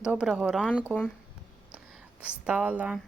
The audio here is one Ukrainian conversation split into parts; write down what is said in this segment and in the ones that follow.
Доброго ранку. Встала,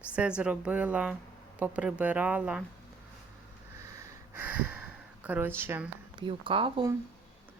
все зробила, поприбирала. Коротше, п'ю каву.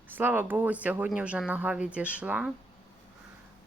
Слава Богу, сьогодні вже нога відійшла.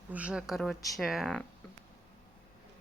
Вже, коротше,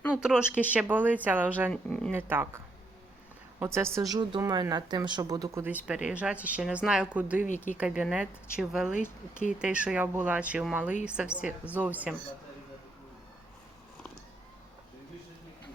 ну, трошки ще болить, але вже не так. Оце сижу, думаю над тим, що буду кудись переїжджати. Ще не знаю, куди, в який кабінет, чи в великий той, що я була, чи в малий зовсім.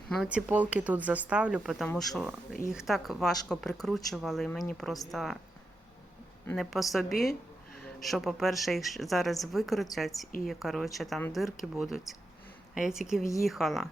Ну, ці полки тут заставлю, тому що їх так важко прикручували, і мені просто не по собі, що, по-перше, їх зараз викрутять і, коротше, там дирки будуть. А я тільки в'їхала.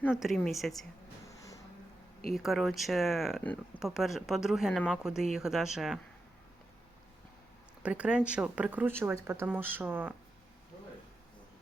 Ну, три місяці. І, коротше, по-друге, нема куди їх даже прикручувати, тому що,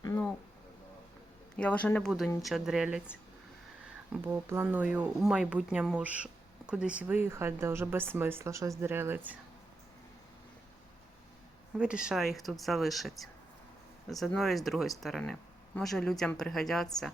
ну, я вже не буду нічого дрелять, бо планую у майбутньому ж кудись виїхати, де вже без смисла щось дрелить. Вирішаю їх тут залишити. З одної і з другої сторони. Може, людям пригодяться.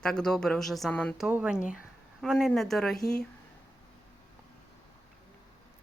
Так добре вже замонтовані. Вони недорогі.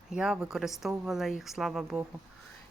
Я використовувала їх, слава Богу.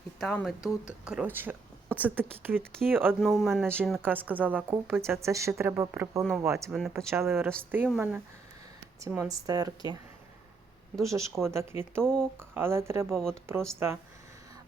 І там, і тут. Коротше, оце такі квітки. Одну в мене жінка сказала купить, а це ще треба пропонувати. Вони почали рости в мене, ці монстерки. Дуже шкода квіток, але треба от просто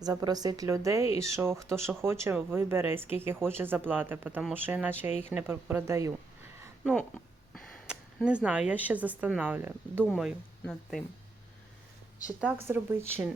запросити людей, і що хто що хоче, вибере, скільки хоче заплати, тому що іначе я їх не продаю. Ну, не знаю, я ще застанавливаю. Думаю над тим. Чи так зробити, чи,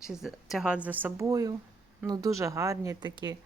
чи тягати за собою. Ну, дуже гарні такі,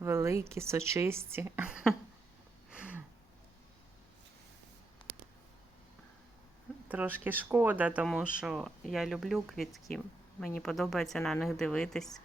великі, сочисті. Трошки шкода, тому що я люблю квітки. Мені подобається на них дивитись.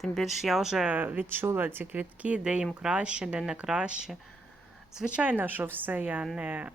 Тим більше я вже відчула ці квітки, де їм краще, де не краще. Звичайно, що все я не,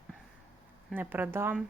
не продам.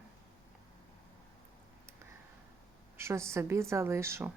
Щось собі залишу.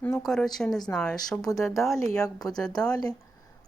Ну, коротше, не знаю, що буде далі, як буде далі.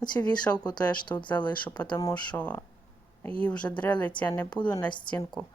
Оцю вішалку теж тут залишу, тому що її вже дрелить я не буду на стінку.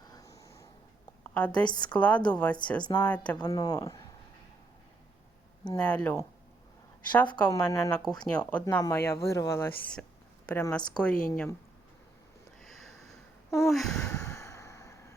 А десь складувати, знаєте, воно не альо. Шафка в мене на кухні одна моя вирвалась прямо з корінням. Ой.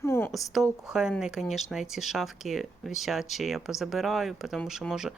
Ну, стол кухонний, звісно, і ці шафки висячі я позабираю, тому що може,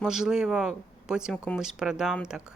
можливо, потім комусь продам так.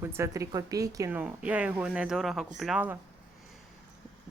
Хоч за 3 копійки, ну, я його недорого купляла.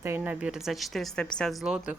Той набір за 450 злотих.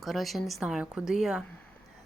Коротше, не знаю, куди я.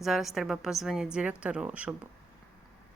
Зараз треба позвонити директору, щоб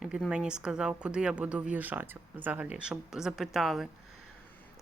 він мені сказав, куди я буду в'їжджати взагалі, щоб запитали,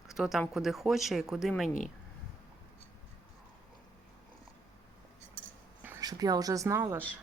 хто там куди хоче і куди мені. Щоб я вже знала ж.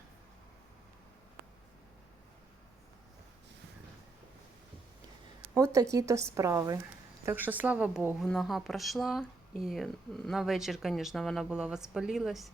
От такі то справи. Так що, слава Богу, нога пройшла. І на вечір, звісно, вона була воспалілась.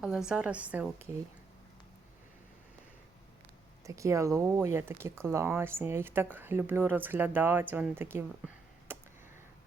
Але зараз все окей. Такі алоє, такі класні. Я їх так люблю розглядати. Вони такі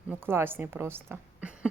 ну, класні просто.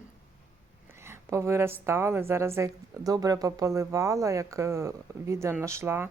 Повиростали. Зараз я їх добре пополивала, як е, відео знайшла,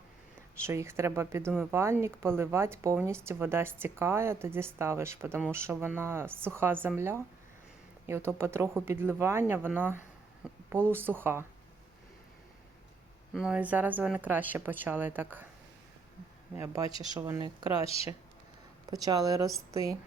що їх треба під умивальник поливати, повністю вода стікає, тоді ставиш, тому що вона суха земля. І ото потроху підливання, вона полусуха. Ну і зараз вони краще почали так. Я бачу, що вони краще почали рости.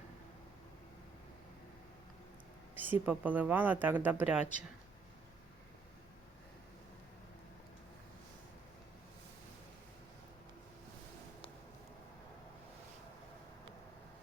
Всі пополивала так добряче.